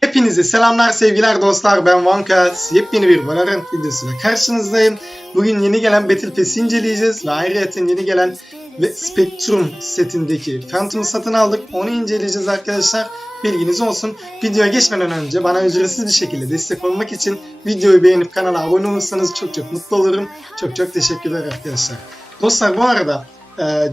Hepinize selamlar sevgiler dostlar ben Vankas. Yepyeni bir Valorant videosuyla karşınızdayım. Bugün yeni gelen Battle Pass'i inceleyeceğiz ve ayrıca yeni gelen ve Spectrum setindeki Phantom'ı satın aldık. Onu inceleyeceğiz arkadaşlar. Bilginiz olsun. Videoya geçmeden önce bana ücretsiz bir şekilde destek olmak için videoyu beğenip kanala abone olursanız çok çok mutlu olurum. Çok çok teşekkürler arkadaşlar. Dostlar bu arada e,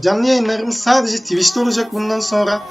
canlı yayınlarımız sadece Twitch'te olacak bundan sonra.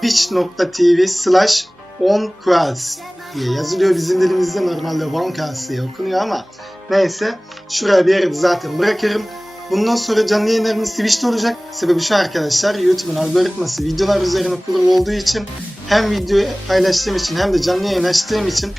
twitch.tv slash onquas diye yazılıyor bizim dilimizde normalde onequas diye okunuyor ama neyse şuraya bir yere zaten bırakırım. Bundan sonra canlı yayınlarımız Twitch'te olacak. Sebebi şu arkadaşlar YouTube'un algoritması videolar üzerine kurulu olduğu için hem videoyu paylaştığım için hem de canlı yayın açtığım için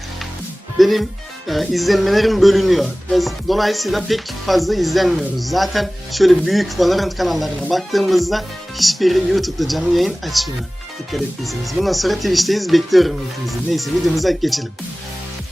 benim e, izlenmelerim bölünüyor. Ve dolayısıyla pek fazla izlenmiyoruz. Zaten şöyle büyük Valorant kanallarına baktığımızda hiçbiri YouTube'da canlı yayın açmıyor. Dikkat ettiyseniz. Bundan sonra Twitch'teyiz. Bekliyorum hepinizi. Neyse videomuza geçelim.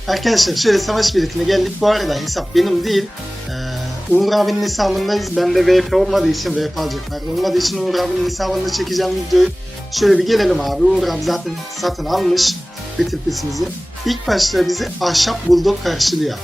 Arkadaşlar şöyle savaş biletine geldik. Bu arada hesap benim değil. Ee, Uğur abinin hesabındayız. Ben de VP olmadığı için VP alacaklar. Olmadığı için Uğur abinin hesabında çekeceğim videoyu. Şöyle bir gelelim abi. Uğur abi zaten satın almış Battle Pass'imizi. İlk başta bizi ahşap bulldog karşılıyor.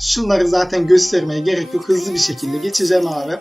Şunları zaten göstermeye gerek yok. Hızlı bir şekilde geçeceğim abi.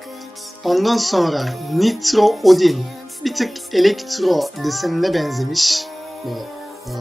Ondan sonra Nitro Odin. Bir tık elektro desenine benzemiş. Bu eee,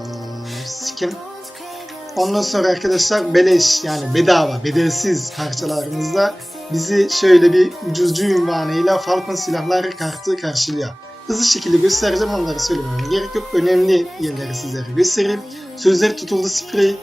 skin. Ondan sonra arkadaşlar beleş yani bedava, bedelsiz parçalarımızda bizi şöyle bir ucuzcu ünvanıyla Falcon silahları kartı karşılıyor. Hızlı şekilde göstereceğim onları söylememe gerek yok. Önemli yerleri sizlere göstereyim. Sözleri tutuldu sprey.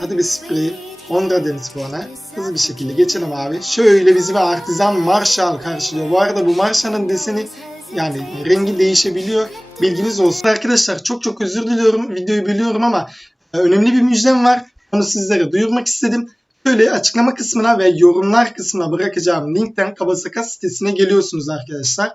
Hadi bir sprey. 10 radyanit puana. Hızlı bir şekilde geçelim abi. Şöyle bizi bir artizan Marshall karşılıyor. Bu arada bu Marshall'ın deseni yani rengi değişebiliyor. Bilginiz olsun. Arkadaşlar çok çok özür diliyorum. Videoyu biliyorum ama e, önemli bir müjdem var. Onu sizlere duyurmak istedim. Böyle açıklama kısmına ve yorumlar kısmına bırakacağım linkten Kabasaka sitesine geliyorsunuz arkadaşlar.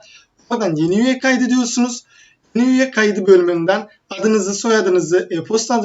Oradan yeni üye kaydediyorsunuz. Yeni üye kaydı bölümünden adınızı, soyadınızı, e-posta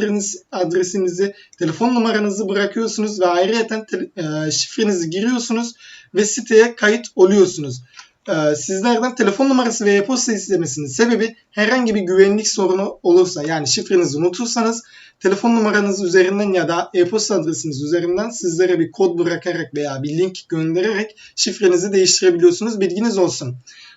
adresinizi, telefon numaranızı bırakıyorsunuz ve ayrıca e, şifrenizi giriyorsunuz ve siteye kayıt oluyorsunuz. E, sizlerden telefon numarası ve e-posta istemesinin sebebi herhangi bir güvenlik sorunu olursa yani şifrenizi unutursanız telefon numaranız üzerinden ya da e-posta adresiniz üzerinden sizlere bir kod bırakarak veya bir link göndererek şifrenizi değiştirebiliyorsunuz. Bilginiz olsun.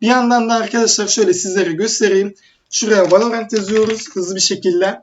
Bir yandan da arkadaşlar şöyle sizlere göstereyim. Şuraya Valorant yazıyoruz hızlı bir şekilde.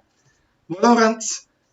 Valorant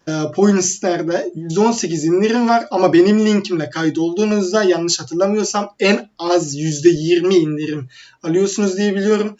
e, Points'lerde 118 indirim var ama benim linkimle kaydolduğunuzda yanlış hatırlamıyorsam en az %20 indirim alıyorsunuz diye biliyorum.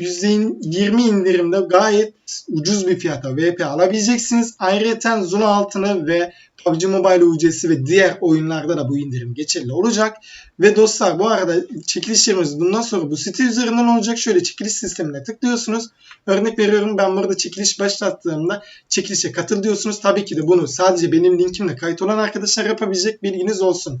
%20 indirimde gayet ucuz bir fiyata VP alabileceksiniz. Ayrıca Zula altını ve PUBG Mobile UC'si ve diğer oyunlarda da bu indirim geçerli olacak. Ve dostlar bu arada çekilişlerimiz bundan sonra bu site üzerinden olacak. Şöyle çekiliş sistemine tıklıyorsunuz. Örnek veriyorum ben burada çekiliş başlattığımda çekilişe katıl diyorsunuz. Tabii ki de bunu sadece benim linkimle kayıt olan arkadaşlar yapabilecek bilginiz olsun.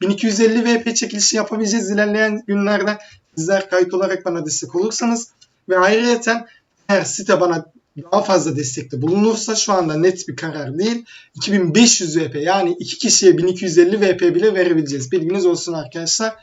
1250 VP çekilişi yapabileceğiz ilerleyen günlerde. Sizler kayıt olarak bana destek olursanız ve ayrıca eğer site bana daha fazla destekte bulunursa şu anda net bir karar değil. 2500 VP yani iki kişiye 1250 VP bile verebileceğiz. Bilginiz olsun arkadaşlar.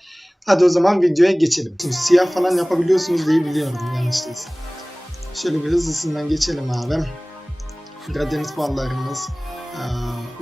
Hadi o zaman videoya geçelim. Şimdi siyah falan yapabiliyorsunuz diye biliyorum yanlış değilse. Şöyle bir hızlısından geçelim abi. Gradient ballarımız,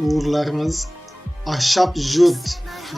uğurlarımız, ahşap jud,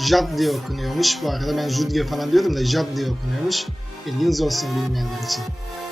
jad diye okunuyormuş. Bu arada ben judge falan diyordum da jad diye okunuyormuş. Bilginiz olsun bilmeyenler için.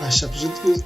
Ahşap jud,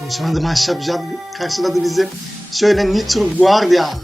konuşamadım ahşap jad karşıladı bizi. Şöyle Nitro Guardian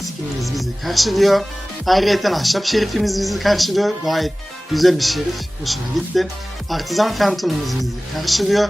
skinimiz bizi karşılıyor. Ayrıca ahşap şerifimiz bizi karşılıyor. Gayet güzel bir şerif. Hoşuma gitti. Artizan Phantom'umuz bizi karşılıyor.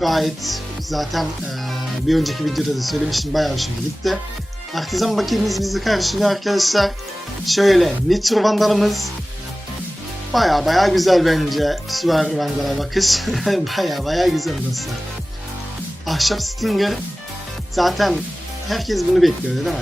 Gayet zaten eee, bir önceki videoda da söylemiştim. Bayağı hoşuma gitti. Artizan bakiyemiz bizi karşılıyor arkadaşlar. Şöyle Nitro Vandal'ımız baya baya güzel bence. Suar Vandal'a bakış. baya baya güzel dostlar. Ahşap Stinger zaten herkes bunu bekliyor değil mi?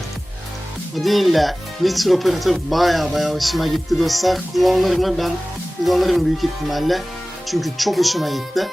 O değil de Nitro Operator baya baya hoşuma gitti dostlar. Kullanılır mı? Ben kullanırım büyük ihtimalle. Çünkü çok hoşuma gitti.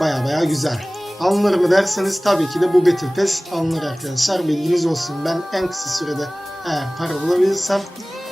Baya baya güzel. Alınır mı derseniz tabii ki de bu Battle Pass alınır arkadaşlar. Bilginiz olsun. Ben en kısa sürede eğer para bulabilirsem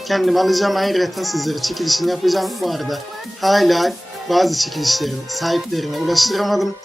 kendim alacağım. Ayrıca sizlere çekilişini yapacağım. Bu arada hala bazı çekilişlerin sahiplerine ulaştıramadım.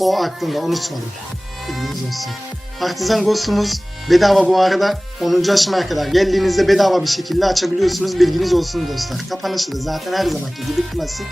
O aklımda unutmadım. Bilginiz olsun. Artisan Ghost'umuz bedava bu arada. 10. aşamaya kadar geldiğinizde bedava bir şekilde açabiliyorsunuz. Bilginiz olsun dostlar. Kapanışı da zaten her zamanki gibi klasik.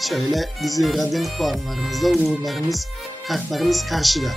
Şöyle bizi radyant puanlarımızda uğurlarımız, kartlarımız karşıda.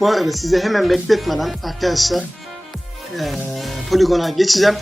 Bu arada size hemen bekletmeden arkadaşlar eee poligona geçeceğim.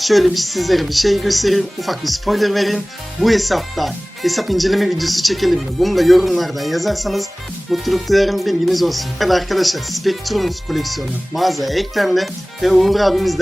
Şöyle bir sizlere bir şey göstereyim. Ufak bir spoiler vereyim. Bu hesapta hesap inceleme videosu çekelim mi? Bunu da yorumlarda yazarsanız mutluluk duyarım bilginiz olsun. Evet arkadaşlar Spectrum koleksiyonu mağazaya eklendi ve Uğur abimiz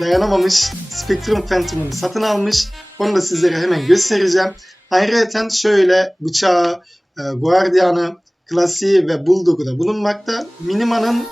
dayanamamış Spectrum Phantom'unu satın almış. Onu da sizlere hemen göstereceğim. Ayrıca şöyle bıçağı, e, Guardian'ı, klasiği ve Bulldog'u da bulunmakta. Minima'nın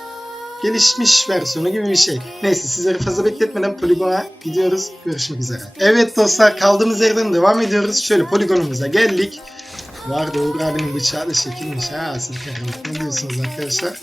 gelişmiş versiyonu gibi bir şey. Neyse sizleri fazla bekletmeden poligona gidiyoruz. Görüşmek üzere. Evet dostlar kaldığımız yerden devam ediyoruz. Şöyle poligonumuza geldik. Vardı Uğur abinin bıçağı da şekilmiş ha Silkerim. Ne diyorsunuz arkadaşlar?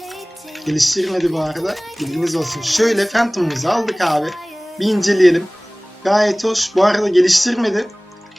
Geliştirmedi bu arada. Bilginiz olsun. Şöyle Phantom'umuzu aldık abi. Bir inceleyelim. Gayet hoş. Bu arada geliştirmedi.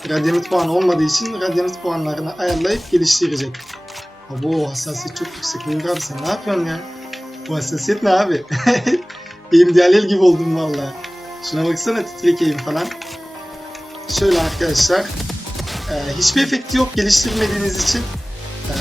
Radyanit puanı olmadığı için Radyanit puanlarını ayarlayıp geliştirecek. Bu hassasiyet çok yüksek. Uğur abi sen ne yapıyorsun ya? Hassasiyet ne abi? Benim diğerleri gibi oldum valla. Şuna baksana titrek eğim falan. Şöyle arkadaşlar. Ee, hiçbir efekti yok geliştirmediğiniz için. Ee,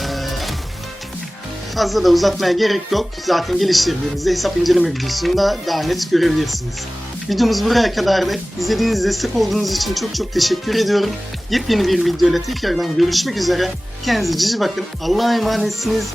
fazla da uzatmaya gerek yok. Zaten geliştirdiğinizde hesap inceleme videosunda daha net görebilirsiniz. Videomuz buraya kadardı. İzlediğiniz destek olduğunuz için çok çok teşekkür ediyorum. Yepyeni bir videoyla tekrardan görüşmek üzere. Kendinize cici bakın. Allah'a emanetsiniz.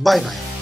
Bay bay.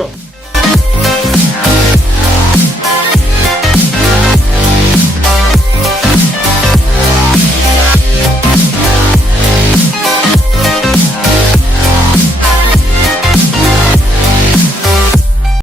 렛츠고!